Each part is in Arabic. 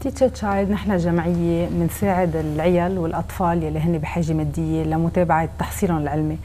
Teach A Child نحن جمعية بنساعد العيال والأطفال يلي هن بحاجة مادية لمتابعة تحصيلهم العلمي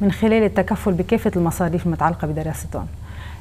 من خلال التكفل بكافة المصاريف المتعلقة بدراستهم.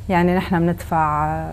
يعني نحن بندفع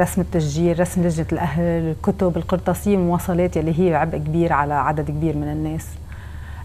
رسم التسجيل رسم لجنة الأهل الكتب القرطاسية المواصلات يلي هي عبء كبير على عدد كبير من الناس.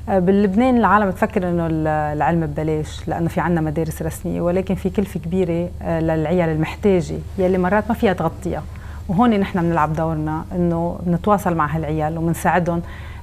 بلبنان العالم تفكر إنه العلم ببلاش لأنه في عندنا مدارس رسمية ولكن في كلفة كبيرة للعيال المحتاجة يلي مرات ما فيها تغطيها. وهون نحن بنلعب دورنا إنه نتواصل مع هالعيال وبنساعدهم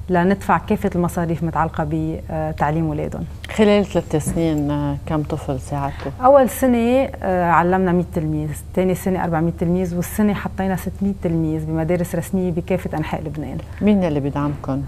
لندفع كافة المصاريف متعلقة بتعليم أولادهم خلال ثلاث سنين آه، كم طفل ساعدته؟ أول سنة آه، علمنا 100 تلميذ ثاني سنة 400 تلميذ والسنة حطينا 600 تلميذ بمدارس رسمية بكافة أنحاء لبنان مين اللي بيدعمكم؟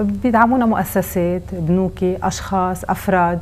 بيدعمونا مؤسسات بنوك أشخاص أفراد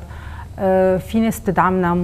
آه، في ناس بتدعمنا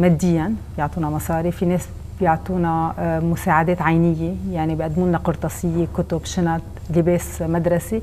ماديا بيعطونا مصاري في ناس بيعطونا آه، مساعدات عينية يعني بيقدموا لنا قرطاسية كتب شنط لباس مدرسي.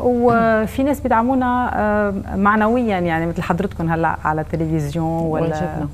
وفي ناس بيدعمونا آه، معنويا يعني مثل حضرتكم هلأ على التلفزيون ولا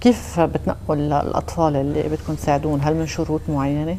كيف بتنقوا الأطفال اللي بدكم تساعدون؟ هل من شروط معينة؟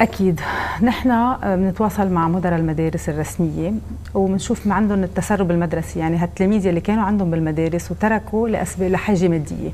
أكيد. نحن آه، بنتواصل مع مدراء المدارس الرسمية وبنشوف ما عندهم التسرب المدرسي. يعني هالتلاميذ اللي كانوا عندهم بالمدارس وتركوا لأسباب لحاجة مادية.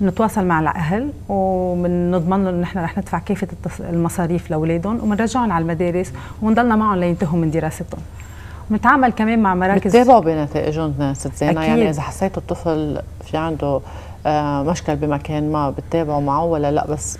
بنتواصل مع الأهل وبنضمن لهم نحن رح ندفع كافة المصاريف لأولادهم وبنرجعهم على المدارس ونضلنا معهم لينتهوا من دراستهم. بنتعامل كمان مع مراكز بتتابعوا بنتائجهم ست زينه يعني إذا حسيتوا الطفل في عنده آه، مشكل بمكان ما بتتابعوا معه ولا لا؟ بس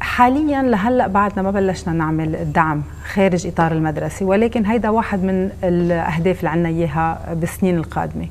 حاليا لهلأ بعدنا ما بلشنا نعمل الدعم خارج إطار المدرسي ولكن هيدا واحد من الأهداف اللي عندنا إياها بالسنين القادمة.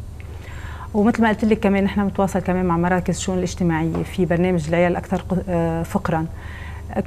ومثل ما قلت لك كمان نحن متواصل كمان مع مراكز الشؤون الاجتماعية في برنامج العيال الاكثر آه، فقرا.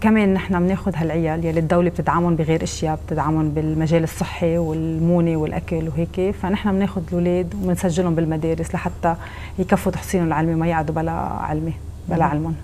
كمان نحن بناخذ هالعيال يلي الدولة بتدعمهم بغير أشياء بتدعمهم بالمجال الصحي والمونه والأكل وهيك. فنحن بناخذ الأولاد وبنسجلهم بالمدارس لحتى يكفوا تحصيلهم العلمي ما يقعدوا بلا علمي بلا علمهم.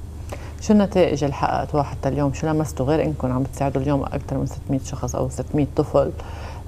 شو النتائج اللي حققتوها حتى اليوم شو لمستوا غير إنكم عم بتساعدوا اليوم أكثر من 600 شخص أو 600 طفل.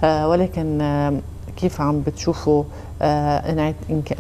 آه ولكن آه كيف عم بتشوفوا آه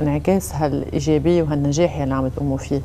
انعكاس هالإيجابية وهالنجاح اللي عم تقوموا فيه؟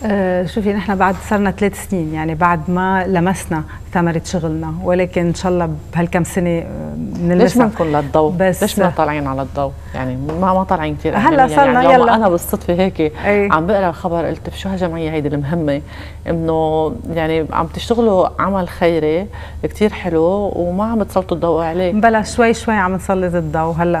آه شوفي نحن بعد صرنا ثلاث سنين يعني بعد ما لمسنا ثمرة شغلنا ولكن إن شاء الله بهالكم سنة بنلمسها ليش ما نكون للضوء؟ بس ليش ما طالعين على الضوء؟ يعني ما ما طالعين كثير هلا يعني صرنا يعني يلا أنا بالصدفة هيك أي. عم بقرأ الخبر قلت شو هالجمعية هيدي المهمة إنه يعني عم تشتغلوا عمل خيري كثير حلو وما عم تسلطوا الضوء عليه بلا شوي شوي عم نسلط الضوء هلا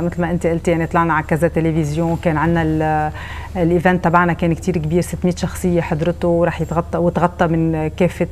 مثل ما أنت قلتي يعني طلعنا على كذا تلفزيون كان عندنا الإيفنت تبعنا كان كثير كبير 600 شخصية حضرته وراح يتغطى وتغطى من كافة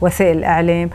وسائل الإعلام.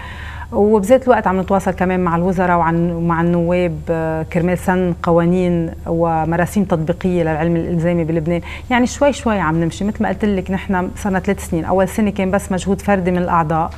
وبذات الوقت عم نتواصل كمان مع الوزراء ومع النواب آه، كرمال سن قوانين ومراسيم تطبيقية للعلم الإلزامي بلبنان، يعني شوي شوي عم نمشي. مثل ما قلت لك نحن صرنا ثلاث سنين، أول سنة كان بس مجهود فردي من الأعضاء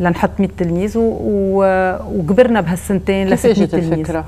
لنحط 100 تلميذ وكبرنا بهالسنتين ل 600 تلميذ. الفكرة؟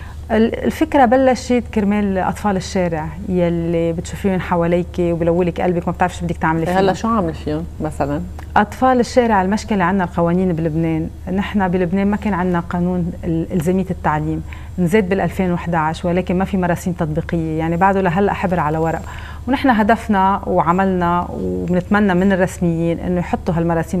الفكرة بلشت كرمال أطفال الشارع يلي بتشوفيهم حواليك وبلولك قلبك ما بتعرفي شو بدك تعملي فيهم هلأ شو عامل فيهم مثلا؟ أطفال الشارع المشكلة عندنا القوانين بلبنان. نحن بلبنان ما كان عندنا قانون إلزامية التعليم. نزاد بال 2011 ولكن ما في مراسيم تطبيقية. يعني بعده لهلأ حبر على ورق. ونحن هدفنا وعملنا وبنتمنى من الرسميين إنه يحطوا هالمراسيم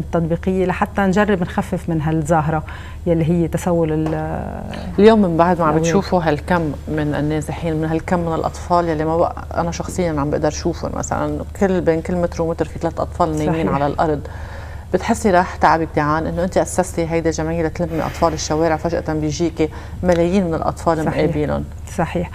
التطبيقية لحتى نجرب نخفف من هالظاهره يلي هي تسول اليوم من بعد ما عم بتشوفوا هالكم من النازحين من هالكم من الأطفال يلي ما بقى أنا شخصيا عم بقدر اشوفهم مثلا كل بين كل متر ومتر في ثلاث أطفال نايمين على الأرض. بتحسي راح تعبك دعان إنه أنت أسستي هيدا جمعية لتلمي أطفال الشوارع فجأة بيجيكي ملايين من الأطفال مقابلين صحيح.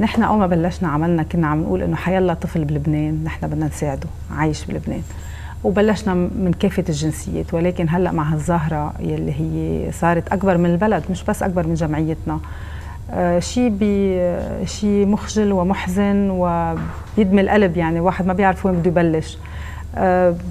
نحن أول ما بلشنا عملنا كنا عم نقول إنه حيلا طفل بلبنان نحن بدنا نساعده عايش بلبنان. وبلشنا من كافة الجنسيات ولكن هلأ مع هالظاهرة يلي هي صارت أكبر من البلد مش بس أكبر من جمعيتنا. آه شيء بي شيء مخجل ومحزن وبيدمي القلب يعني واحد ما بيعرف وين بده يبلش. آه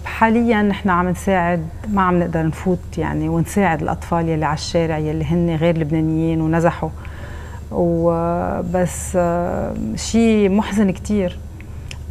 حاليا نحن عم نساعد ما عم نقدر نفوت يعني ونساعد الأطفال يلي على الشارع يلي هن غير لبنانيين ونزحوا. وبس شيء محزن كثير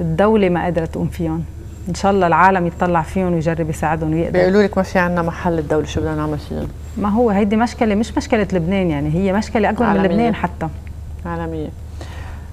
الدولة ما قادرة تقوم فيهم. إن شاء الله العالم يتطلع فيهم ويجرب يساعدهم ويقدر. بيقولوا لك ما في عندنا محل الدولة شو بدنا نعمل فيهم؟ ما هو هيدي مشكلة مش مشكلة لبنان يعني هي مشكلة أكبر عالمية. من لبنان حتى. عالمية.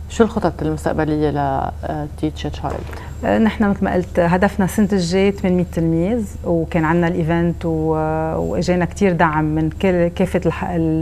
شو الخطط المستقبلية ل Teach A Child؟ نحن مثل ما قلت هدفنا السنة الجاي 800 تلميذ وكان عندنا ال event وإجينا كثير دعم من كافة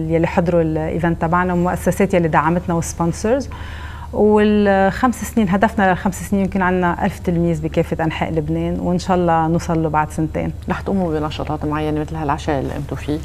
يلي حضروا ال event تبعنا والمؤسسات يلي دعمتنا وال sponsors والخمس سنين هدفنا للخمس سنين يمكن عندنا ألف تلميذ بكافة أنحاء لبنان وإن شاء الله نوصل له بعد سنتين. رح تقوموا بنشاطات معينة مثل هالعشاء اللي قمتوا فيه؟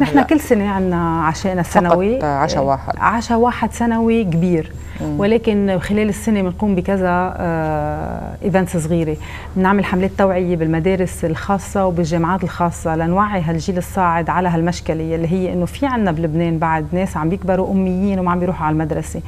نحن كل سنة عندنا عشاءنا السنوي عشاء واحد. عشاء واحد سنوي كبير. مم. ولكن خلال السنة بنقوم بكذا events آه صغيرة. بنعمل حملات توعية بالمدارس الخاصة وبالجامعات الخاصة لنوعي هالجيل الصاعد على هالمشكلة اللي هي إنه في عندنا بلبنان بعد ناس عم بيكبروا أميين وما عم بيروحوا على المدرسة.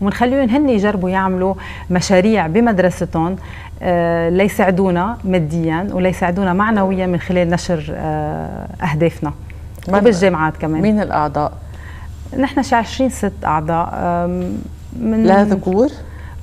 ومنخليهم هن يجربوا يعملوا مشاريع بمدرستهم آه ليساعدونا ماديا وليساعدونا معنويا من خلال نشر آه أهدافنا وبالجامعات كمان. مين الأعضاء؟ نحن شي 20 ست أعضاء من لا ذكور؟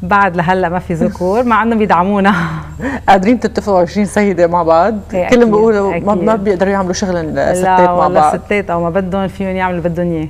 بعد لهلأ ما في ذكور مع إنه بيدعمونا. قادرين تتفقوا 20 سيدة مع بعض؟ كلهم بيقولوا ما, بيقدروا يعملوا شغل ستات مع بعض. لا والله ستات أو ما بدهم فيهم يعملوا اللي بدهم إياه.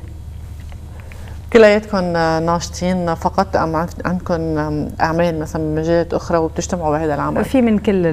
كلياتكم ناشطين فقط أم عندكم اعمال مثلا من مجالات أخرى وبتجتمعوا بهذا العمل؟ في من كل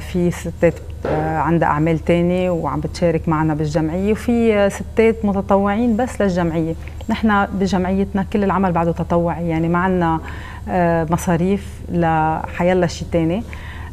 في ستات آه، عندها أعمال ثانية وعم بتشارك معنا بالجمعية وفي ستات متطوعين بس للجمعية، نحن بجمعيتنا كل العمل بعده تطوعي يعني ما عندنا آه، مصاريف لحيلا شيء ثاني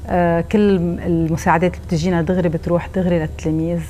آه، كل المساعدات اللي بتجينا دغري بتروح دغري للتلاميذ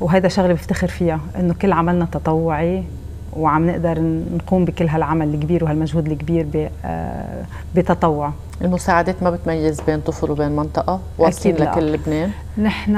وهذا شغلة بفتخر فيها إنه كل عملنا تطوعي. وعم نقدر نقوم بكل هالعمل الكبير وهالمجهود الكبير آه، بتطوع. المساعدات ما بتميز بين طفل وبين منطقة؟ واصلين لكل لبنان. نحن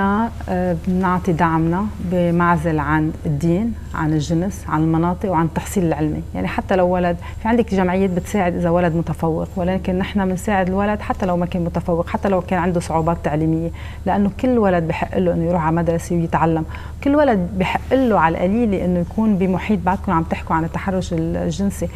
آه، بنعطي دعمنا بمعزل عن الدين عن الجنس عن المناطق وعن التحصيل العلمي. يعني حتى لو ولد في عندك جمعيات بتساعد إذا ولد متفوق ولكن نحن بنساعد الولد حتى لو ما كان متفوق حتى لو كان عنده صعوبات تعليمية. لأنه كل ولد بحق له أنه يروح على مدرسة ويتعلم. كل ولد بحق له على القليلة أنه يكون بمحيط بعدكم عم تحكوا عن التحرش الجنسي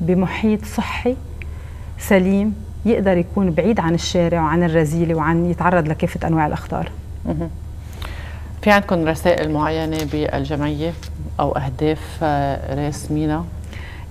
بمحيط صحي سليم يقدر يكون بعيد عن الشارع وعن الرذيله وعن يتعرض لكافة أنواع الأخطار. في عندكم رسائل معينة بالجمعية أو أهداف آه، راسمينها؟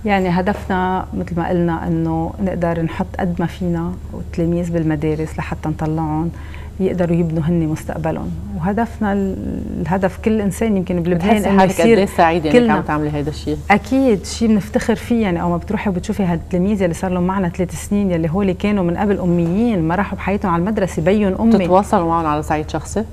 يعني هدفنا مثل ما قلنا إنه نقدر نحط قد ما فينا التلاميذ بالمدارس لحتى نطلعهم يقدروا يبنوا هن مستقبلهم. وهدفنا الهدف كل إنسان يمكن بلبنان إنه يصير قد سعيده إنك عم تعملي هذا الشيء أكيد شيء بنفتخر فيه يعني أو ما بتروحي وبتشوفي هالتلاميذ اللي صار لهم معنا ثلاث سنين يلي هول كانوا من قبل أميين ما راحوا بحياتهم على المدرسة بيهم أمي. بتتواصلوا معهم على صعيد شخصي؟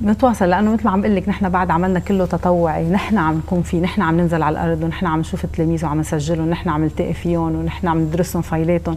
بنتواصل لأنه مثل ما عم بقول لك نحن بعد عملنا كله تطوعي. نحن عم نكون فيه نحن عم ننزل على الأرض ونحن عم نشوف التلاميذ وعم نسجلهم نحن عم نلتقي فيهم ونحن عم ندرسهم فايلاتهم.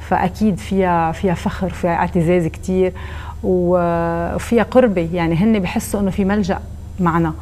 فأكيد فيها فيها فخر فيها اعتزاز كثير وفيها قربة. يعني هن بحسوا إنه في ملجأ معنا.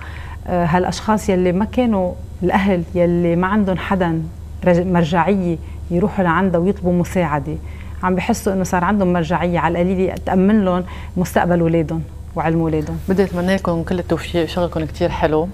آه، هالأشخاص يلي ما كانوا الأهل يلي ما عندهم حدا مرجعية يروحوا لعندها ويطلبوا مساعدة. عم بحسوا إنه صار عندهم مرجعية على القليله تامن لهم مستقبل اولادهم وعلم اولادهم بدي أتمنى لكم كل التوفيق شغلكم كثير حلو.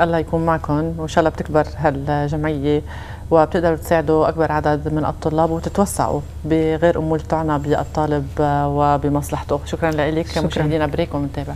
الله يكون معكم وإن شاء الله بتكبر هالجمعية وبتقدروا تساعدوا أكبر عدد من الطلاب وتتوسعوا بغير أمور تعنى بالطالب وبمصلحته. شكرا لك مشاهدينا بريك ومنتابع